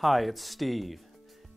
Hi, it's Steve.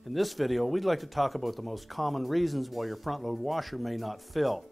In this video, we'd like to talk about the most common reasons why your front load washer may not fill.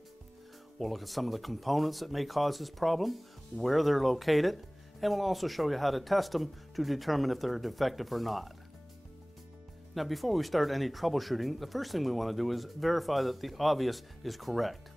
We'll look at some of the components that may cause this problem, where they're located, and we'll also show you how to test them to determine if they're defective or not. Now before we start any troubleshooting, the first thing we want to do is verify that the obvious is correct.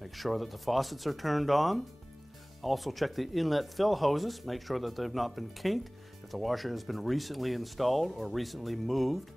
Make sure that the faucets are turned on. Also check the inlet fill hoses, make sure that they've not been kinked, if the washer has been recently installed or recently moved.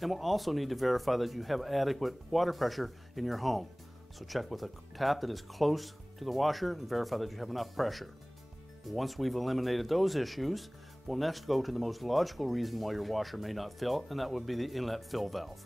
And we'll also need to verify that you have adequate water pressure in your home. So check with a tap that is close to the washer and verify that you have enough pressure. Once we've eliminated those issues, we'll next go to the most logical reason why your washer may not fill, and that would be the inlet fill valve.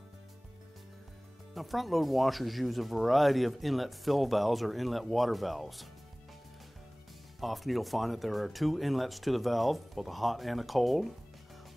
Now front load washers use a variety of inlet fill valves or inlet water valves. Often you'll find that there are two inlets to the valve, both a hot and a cold.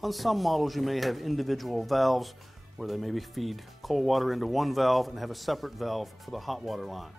On some models you may have individual valves where they maybe feed cold water into one valve and have a separate valve for the hot water line.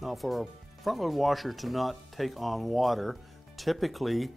Now for a front load washer to not take on water, typically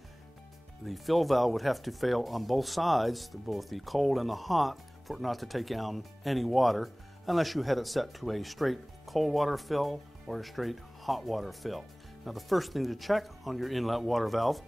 the fill valve would have to fail on both sides, both the cold and the hot, for it not to take down any water, unless you had it set to a straight cold water fill or a straight hot water fill. Now the first thing to check on your inlet water valve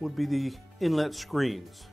would be the inlet screens.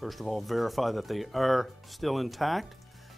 First of all, verify that they are still intact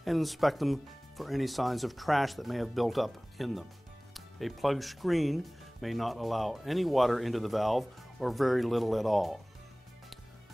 and inspect them for any signs of trash that may have built up in them. A plug screen may not allow any water into the valve or very little at all.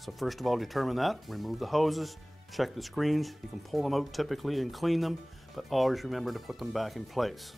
So first of all, determine that, remove the hoses, check the screens. You can pull them out typically and clean them, but always remember to put them back in place.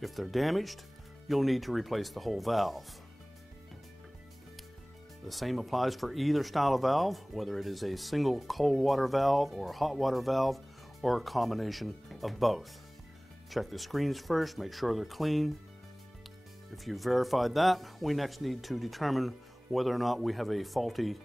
If they're damaged, you'll need to replace the whole valve. The same applies for either style of valve, whether it is a single cold water valve or a hot water valve or a combination of both. Check the screens first, make sure they're clean. If you've verified that, we next need to determine whether or not we have a faulty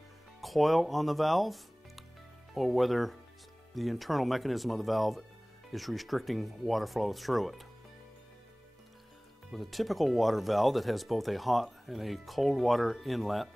coil on the valve or whether the internal mechanism of the valve is restricting water flow through it. With a typical water valve that has both a hot and a cold water inlet,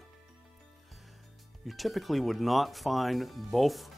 you typically would not find both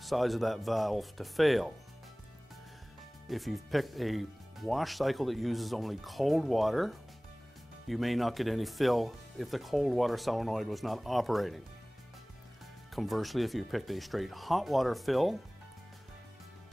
sides of that valve to fail. If you've picked a wash cycle that uses only cold water, you may not get any fill if the cold water solenoid was not operating. Conversely, if you picked a straight hot water fill,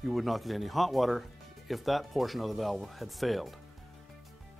you would not get any hot water if that portion of the valve had failed.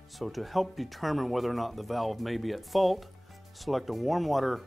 So to help determine whether or not the valve may be at fault, select a warm water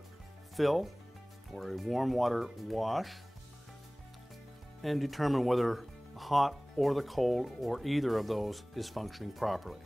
fill or a warm water wash and determine whether hot or the cold or either of those is functioning properly.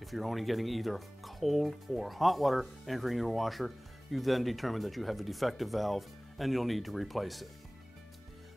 If you're only getting either cold or hot water entering your washer, you then determine that you have a defective valve and you'll need to replace it.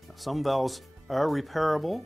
Now, some valves are repairable.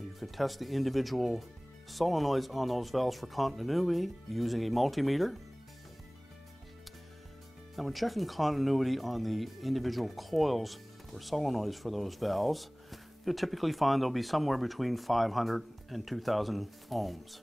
You could test the individual solenoids on those valves for continuity using a multimeter. Now when checking continuity on the individual coils or solenoids for those valves, you'll typically find they'll be somewhere between 500 and 2000 ohms.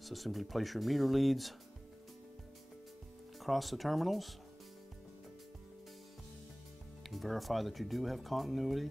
So simply place your meter leads across the terminals and verify that you do have continuity.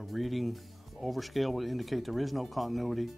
A reading over scale would indicate there is no continuity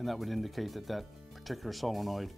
and that would indicate that that particular solenoid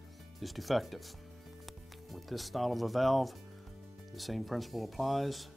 is defective. With this style of a valve, the same principle applies.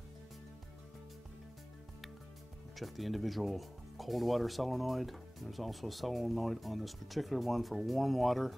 Check the individual cold water solenoid. There's also a solenoid on this particular one for warm water,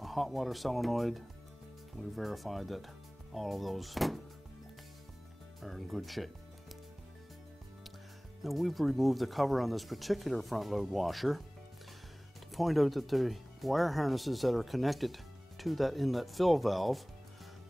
a hot water solenoid. We verified that all of those are in good shape. Now we've removed the cover on this particular front load washer to point out that the wire harnesses that are connected to that inlet fill valve,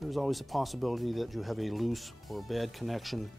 there's always a possibility that you have a loose or bad connection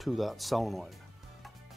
to that solenoid.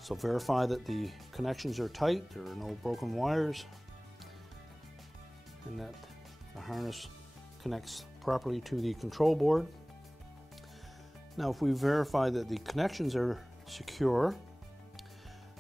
So verify that the connections are tight, there are no broken wires, and that the harness connects properly to the control board. Now if we verify that the connections are secure,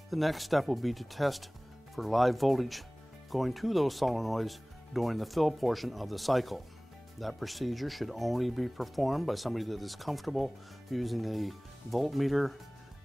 the next step will be to test for live voltage going to those solenoids during the fill portion of the cycle. That procedure should only be performed by somebody that is comfortable using a voltmeter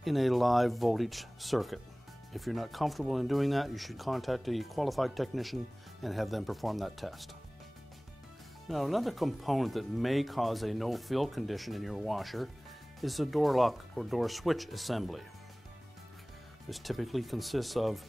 in a live voltage circuit. If you're not comfortable in doing that, you should contact a qualified technician and have them perform that test. Now another component that may cause a no-fill condition in your washer is the door lock or door switch assembly. This typically consists of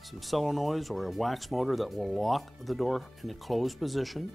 some solenoids or a wax motor that will lock the door in a closed position,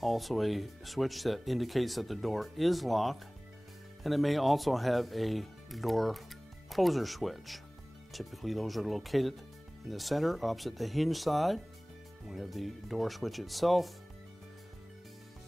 also a switch that indicates that the door is locked, and it may also have a door closer switch. Typically those are located in the center opposite the hinge side. We have the door switch itself.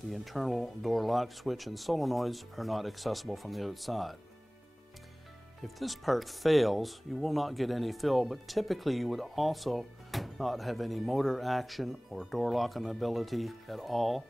The internal door lock switch and solenoids are not accessible from the outside. If this part fails, you will not get any fill, but typically you would also not have any motor action or door locking ability at all,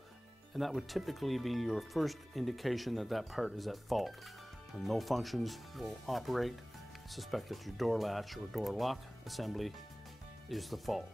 and that would typically be your first indication that that part is at fault. When no functions will operate, suspect that your door latch or door lock assembly is the fault.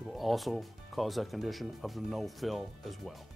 It will also cause that condition of no fill as well.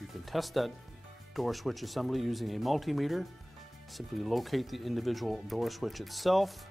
You can test that door switch assembly using a multimeter. Simply locate the individual door switch itself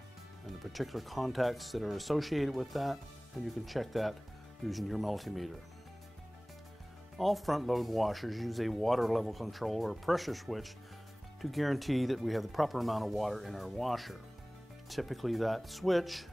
and the particular contacts that are associated with that, and you can check that using your multimeter. All front load washers use a water level control or pressure switch to guarantee that we have the proper amount of water in our washer. Typically that switch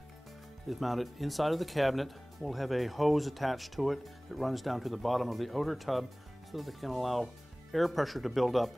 is mounted inside of the cabinet. We'll have a hose attached to it that runs down to the bottom of the outer tub so that it can allow air pressure to build up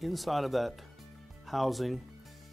inside of that housing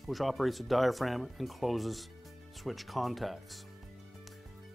which operates a diaphragm and closes switch contacts.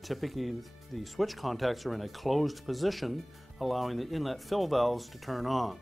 Typically the switch contacts are in a closed position allowing the inlet fill valves to turn on.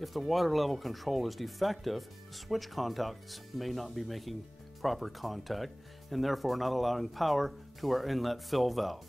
If the water level control is defective, the switch contacts may not be making proper contact and therefore not allowing power to our inlet fill valve.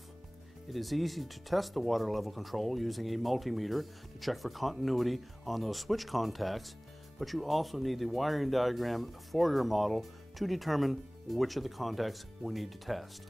It is easy to test the water level control using a multimeter to check for continuity on those switch contacts, but you also need the wiring diagram for your model to determine which of the contacts we need to test.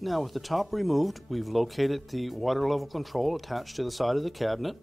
Now with the top removed, we've located the water level control attached to the side of the cabinet.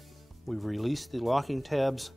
We've released the locking tabs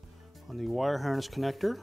on the wire harness connector.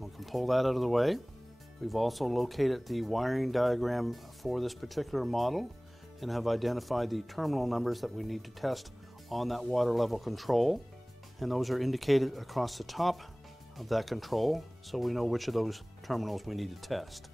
We can pull that out of the way. We've also located the wiring diagram for this particular model and have identified the terminal numbers that we need to test on that water level control. And those are indicated across the top of that control so we know which of those terminals we need to test.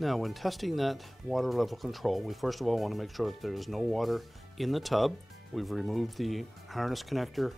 Now when testing that water level control, we first of all want to make sure that there is no water in the tub. We've removed the harness connector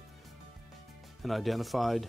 and identified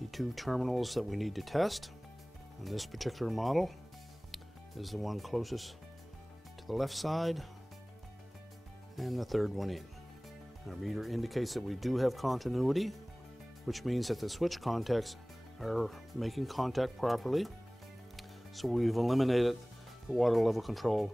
the two terminals that we need to test. And this particular model is the one closest to the left side and the third one in. Our meter indicates that we do have continuity, which means that the switch contacts are making contact properly so we've eliminated the water level control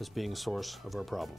as being a source of our problem.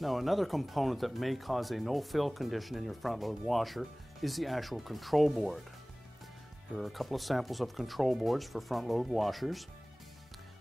Now another component that may cause a no-fill condition in your front load washer is the actual control board. There are a couple of samples of control boards for front load washers.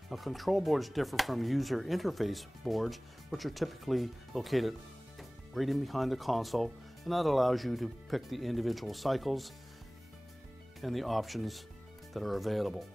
Now control boards differ from user interface boards which are typically located in behind the console and that allows you to pick the individual cycles and the options that are available.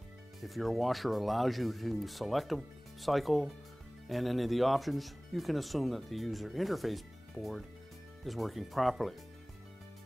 If your washer allows you to select a cycle and any of the options, you can assume that the user interface board is working properly.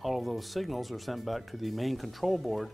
All of those signals are sent back to the main control board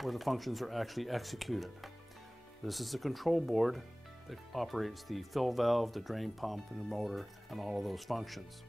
where the functions are actually executed. This is the control board that operates the fill valve, the drain pump, and the motor, and all of those functions.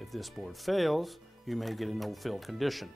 If this board fails, you may get a no-fill condition.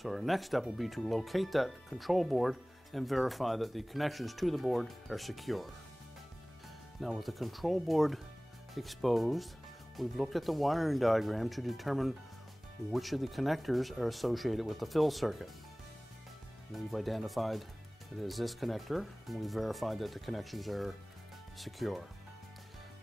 So our next step will be to locate that control board and verify that the connections to the board are secure. Now with the control board exposed, we've looked at the wiring diagram to determine which of the connectors are associated with the fill circuit. We've identified it as this connector and we've verified that the connections are secure.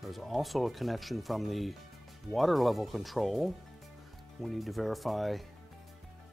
There's also a connection from the water level control. We need to verify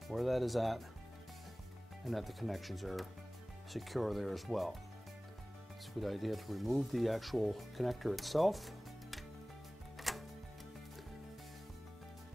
where that is at and that the connections are secure there as well. It's a good idea to remove the actual connector itself.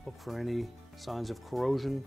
Look for any signs of corrosion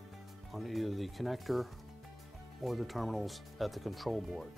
on either the connector or the terminals at the control board.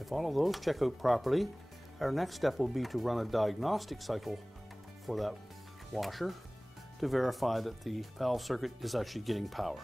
If all of those check out properly, our next step will be to run a diagnostic cycle for that washer to verify that the valve circuit is actually getting power.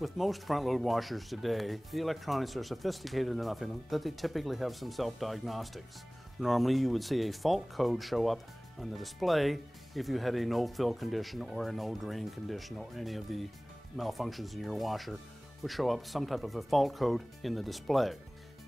With most front load washers today, the electronics are sophisticated enough in them that they typically have some self-diagnostics. Normally you would see a fault code show up on the display if you had a no fill condition or a no drain condition or any of the malfunctions in your washer would show up some type of a fault code in the display.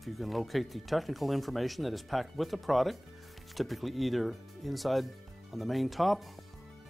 If you can locate the technical information that is packed with the product, it's typically either inside on the main top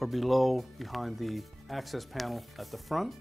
or below behind the access panel at the front.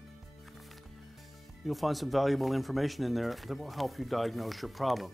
You'll find some valuable information in there that will help you diagnose your problem.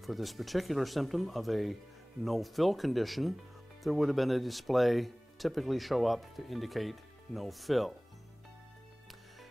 For this particular symptom of a no fill condition, there would have been a display typically show up to indicate no fill.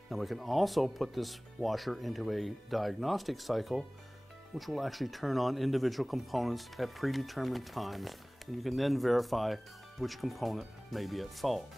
Now we can also put this washer into a diagnostic cycle which will actually turn on individual components at predetermined times and you can then verify which component may be at fault.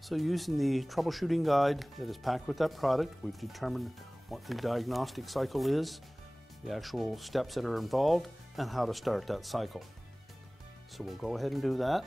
So using the troubleshooting guide that is packed with that product, we've determined what the diagnostic cycle is, the actual steps that are involved, and how to start that cycle. So we'll go ahead and do that.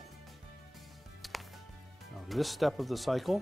Now this step of the cycle,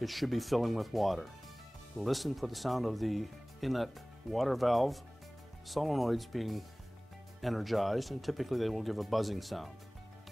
it should be filling with water. Listen for the sound of the inlet water valve solenoids being energized and typically they will give a buzzing sound.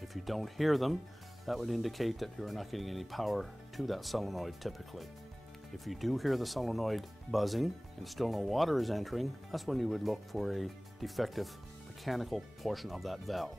If you don't hear them, that would indicate that you're not getting any power to that solenoid typically. If you do hear the solenoid buzzing and still no water is entering, that's when you would look for a defective mechanical portion of that valve.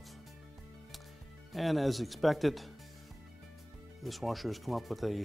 And as expected, this washer has come up with a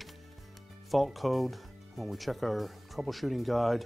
fault code. When we check our troubleshooting guide,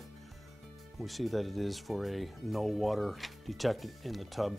we see that it is for a no water detected in the tub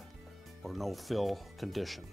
or no fill condition.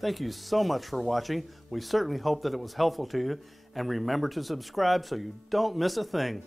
Thank you so much for watching. We certainly hope that it was helpful to you and remember to subscribe so you don't miss a thing.